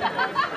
Ha ha ha!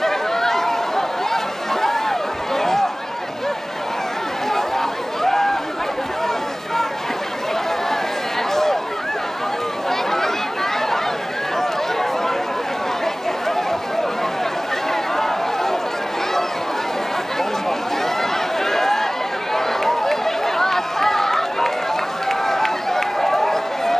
Right, just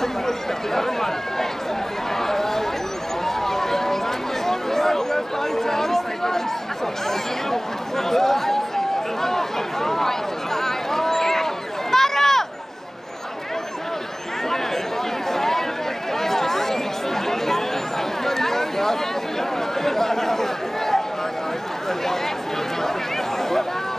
Senhor.